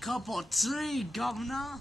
cup of tea, Governor.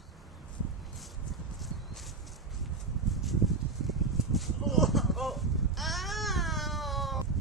Oh!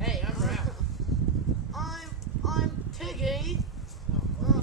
Hey, I'm Ralph. I'm I'm Piggy. Uh,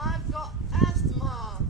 I've got asthma.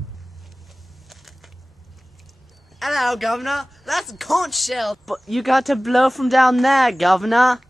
Hello, Governor. That's a conch shell. But you got to blow from down there, Governor.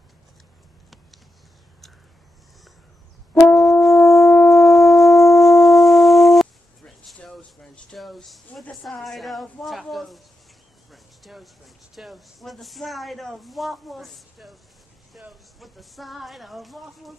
Toast, French toast. With a side of waffles. French toast, toast. With a side of waffles.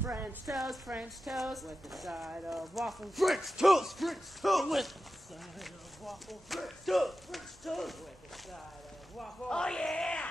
French toast, French toast. With the side of waffles. French toast, French toast. With the side of waffles. French toast, French toast. With the side of waffles. Oh yeah!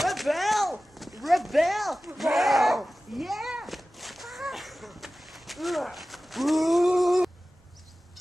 Rebel! Rebel! Rebel! Yeah!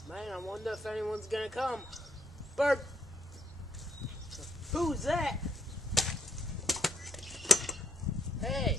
Man, I wonder if anyone's gonna come. Bert! Hey,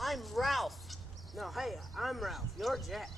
I'm Ralph. no, hey, I'm Ralph. You're Jack.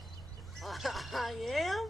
I am?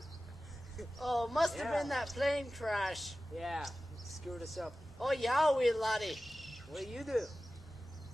Oh, must have been that plane crash. Yeah, screwed us up. Oh, yeah, wee laddie. What do you do?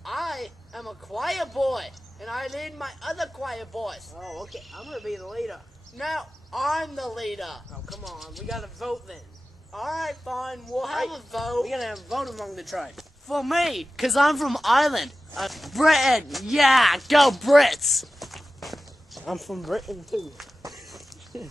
I am a choir boy, and I lead my other choir boys. Oh, okay. I'm gonna be the leader. Now, I'm the leader. Oh, come on. We gotta vote then. All right, fine. We'll have Right. a vote. We're gonna have a vote among the tribe. For me, cause I'm from Ireland. Uh, Britain, yeah, go Brits. I'm from Britain too.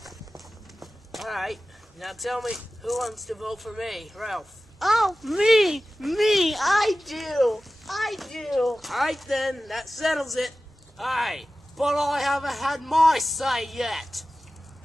Alright, now tell me who wants to vote for me? Ralph. Oh, me, me, I do, I do. Alright then, that settles it. Hey, but I haven't had my say yet.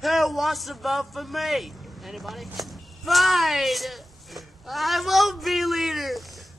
Who wants to vote for me? Anybody? Fine. I won't be leader.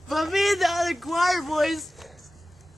But me and the choir boys,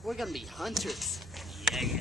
we're gonna be hunters. Yeah.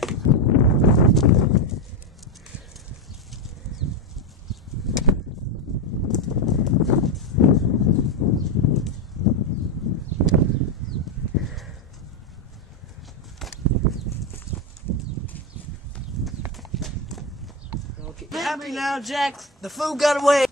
Okay. Happy now, Jack? The food got away.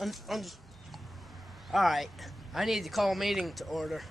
I'm, I'm just... Alright, I need to call a meeting to order.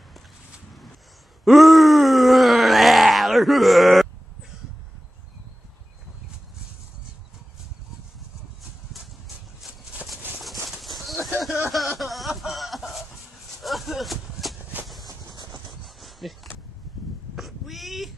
We,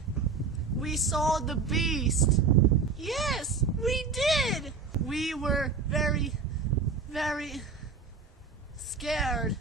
we saw the beast. Yes, we did. We were very, very scared.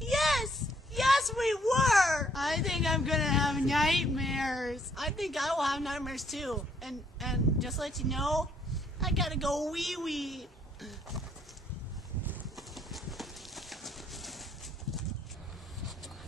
Yes, yes, we were. I think I'm gonna have nightmares. I think I will have nightmares too. And and just to let you know, I gotta go wee wee.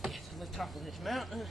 Get to the top of this mountain.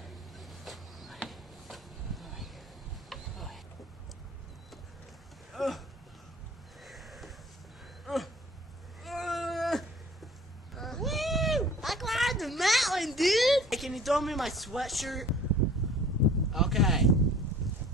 Woo! I climbed the mountain, dude. Hey, can you throw me my sweatshirt? Okay.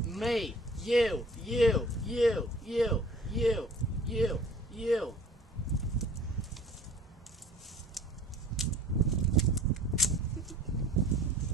Me, you, you, you, you, you, you, you.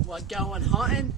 What going hunting?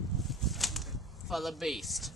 For the beast.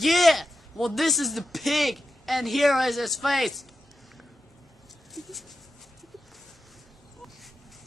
Yeah! Well, this is the pig, and here is his face.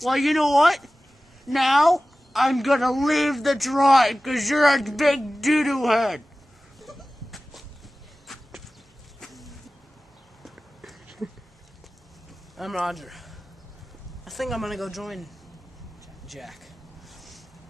Well, you know what? Now, I'm gonna leave the tribe, cause you're a big doo-doo head. I'm Roger. I think I'm gonna go join Jack.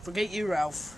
Forget you, Ralph.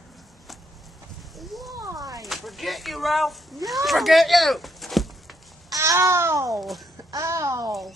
Forget you, Ralph. No. Forget you. Ow. Ow.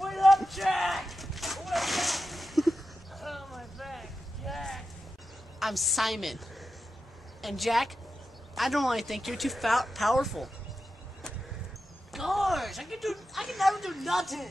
Wait up, Jack. Wait up. oh, my back. Jack. I'm Simon. And Jack, I don't really think you're too powerful. Gosh, I can do. I can never do nothing.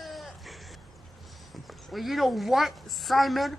Well, you know what, Simon?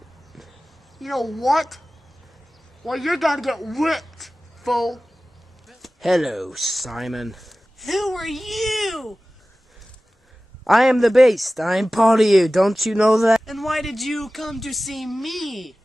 You know what? Well, you're gonna get whipped, fool. Hello, Simon. Who are you? I am the beast. I am part of you. Don't you know that? And why did you come to see me?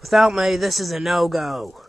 Without me, this is a no-go.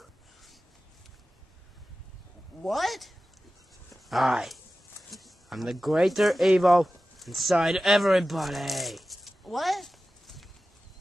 What? I. I'm the greater evil inside everybody. What?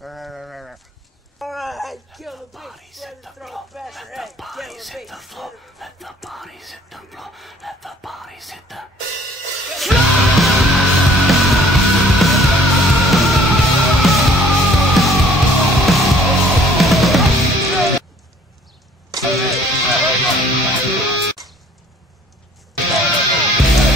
Alright, kill the. Let it throw a faster head. Kill the beast. Let the bodies the floor.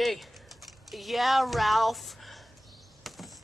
Piggy, Yeah, Ralph.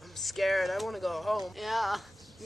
I'm scared. I want to go home. Yeah,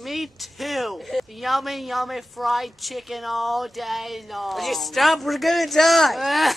me too. yummy, yummy fried chicken all day long. Would you stop? We're gonna die!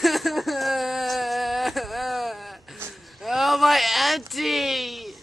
oh, my auntie!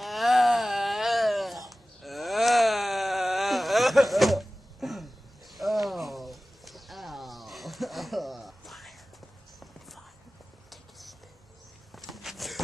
oh.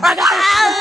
Ah,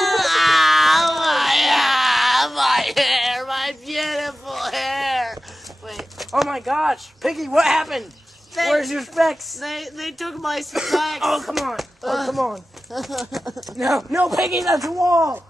my, my hair, my beautiful hair. Wait, Oh my gosh. Piggy, what happened? they, Where's your specs? they they took my specs. Oh, come on. Oh, uh. come on. No, no, Piggy, that's a wall.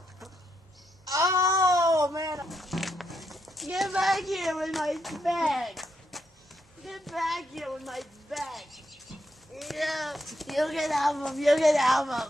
Oh man! Get back here with my bag. Get back here with my bag. Yeah, you can have them. You can have them.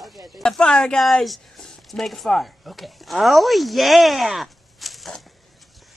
okay. A fire, guys. Let's make a fire. Okay. Oh yeah!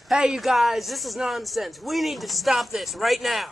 Hey, you guys, this is nonsense. We need to stop this right now.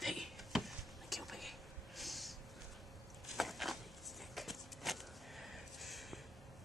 Piggy. Kill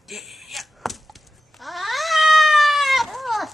Piggy. Yeah. Ah!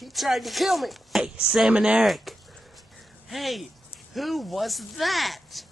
He tried to kill me. Hey, Sam and Eric. hey, who was that?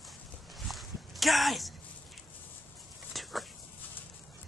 Guys.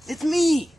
It's me.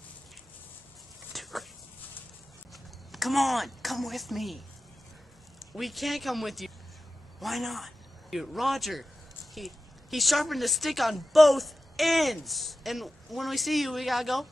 Come on, come with me. We can't come with you. Why not? Roger, he he sharpened the stick on both ends, and when we see you, we gotta go.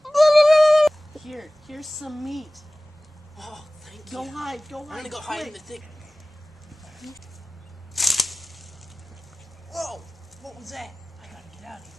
Here, here's some meat. Oh, thank Go you. Go hide, go hide. I'm gonna go hide in the thick. Whoa! What was that? I gotta get out of here.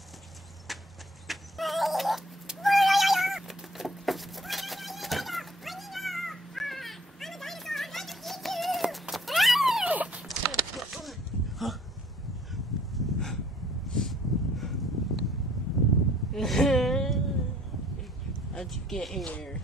How'd you get here?